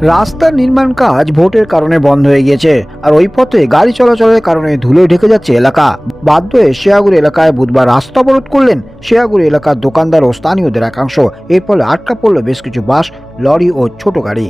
রাস্তার নির্মাণ কাজ ভোটের কারণে বন্ধ হয়ে গিয়েছে, আর ওই পথে গাড়ি চলাচলের কারণে ধুলোয় ঢেকে যাচ্ছে এলাকা। বাধ্য হয়ে শেয়াগুড়ি এলাকায় বুধবার রাস্তা অবরোধ করলেন শেয়াগুড়ি এলাকার দোকানদার ও স্থানীয়দের একাংশ। এর ফলে আটকা পড়ল বেশ কিছু বাস, লরি ও ছোট গাড়ি।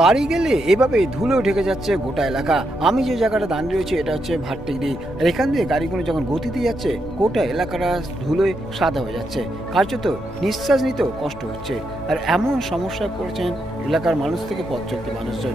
গাড়ি গেলে এভাবে ধুলো ঢেকে যাচ্ছে গোটা এলাকা। আমি যে জায়গাটা দাঁড়িয়ে রয়েছে, এটা হচ্ছে ভাট্টিগড়ি আর এখান দিয়ে গাড়িগুলো যখন গতিতে যাচ্ছে, গোটা এলাকাটা ধুলোয় সাদা হয়ে যাচ্ছে। কার্যত নিঃশ্বাস নিতেও কষ্ট হচ্ছে। আর এমন সমস্যায় পড়েছেন এলাকার মানুষ থেকে পথ চলতি মানুষজন।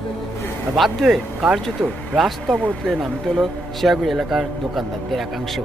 বাধ্য হয়ে কার্যত রাস্তা অবরোধে নামতে হলো শেয়াগুড়ি এলাকার দোকানদারদের একাংশ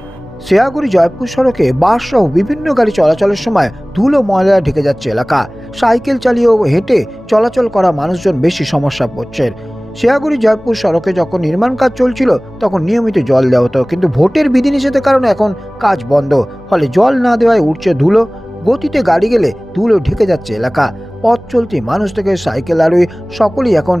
শেয়াগুড়ি জয়পুর সড়কে বাস সহ বিভিন্ন গাড়ি চলাচলের সময় ধুলো ময়লা ঢেকে যাচ্ছে এলাকা। সাইকেল চালিয়ে হেঁটে চলাচল করা মানুষজন বেশি সমস্যা পড়ছেন শেয়াগুড়ি জয়পুর সড়কে যখন নির্মাণ কাজ চলছিল, তখন নিয়মিত জল দেওয়া হতো, কিন্তু ভোটের বিধিনিষেধের কারণে এখন কাজ বন্ধ। ফলে জল না দেওয়ায় উঠছে ধুলো। গতিতে গাড়ি গেলে ধুলো ঢেকে যাচ্ছে এলাকা। পথ চলতি মানুষ থেকে সাইকেল আরোহী সকলেই এখন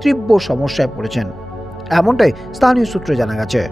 তীব্র সমস্যায় পড়েছেন। এমনটাই স্থানীয় সূত্রে জানা গেছে।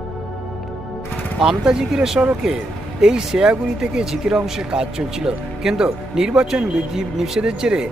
আমতা জিকিরের সড়কে এই শেয়াগুড়ি থেকে ঝিকির অংশের কাজ চলছিল। কিন্তু নির্বাচন বিধি নিষেধের জেরে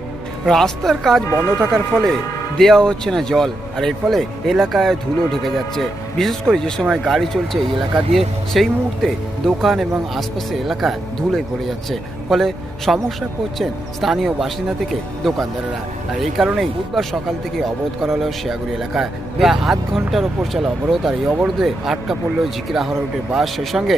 রাস্তার কাজ বন্ধ থাকার ফলে দেওয়া হচ্ছে না জল, আর এর ফলে এলাকায় ধুলো ঢেকে যাচ্ছে। বিশেষ করে যে সময় গাড়ি চলছে এই এলাকা দিয়ে, সেই মুহূর্তে দোকান এবং আশপাশের এলাকা ধুলোয় পড়ে যাচ্ছে। ফলে সমস্যা পড়ছেন স্থানীয় বাসিন্দা থেকে দোকানদারেরা। আর এই কারণেই বুধবার সকাল থেকে অবরোধ করা হলো শেয়াগুড়ি এলাকায়। প্রায় আধ ঘণ্টার ওপর চলা অবরোধ, আর এই অবরোধে আটকা পড়ল ঝিকিরাহরা রুটের বাস, সেই সঙ্গে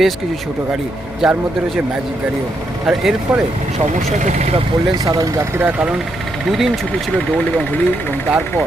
বেশ কিছু ছোট গাড়ি, যার মধ্যে রয়েছে ম্যাজিক গাড়িও। আর এর ফলে সমস্যাতে কিছুটা পড়লেন সাধারণ যাত্রীরা, কারণ দুদিন ছুটি ছিল দোল এবং হোলি এবং তারপর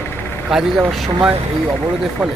কাজে যাওয়ার সময় এই অবরোধের ফলে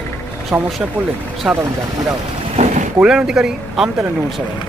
সমস্যা পড়লেন সাধারণ যাত্রীরাও। কল্যাণ অধিকারী আমতারা নিউজ সাধারণ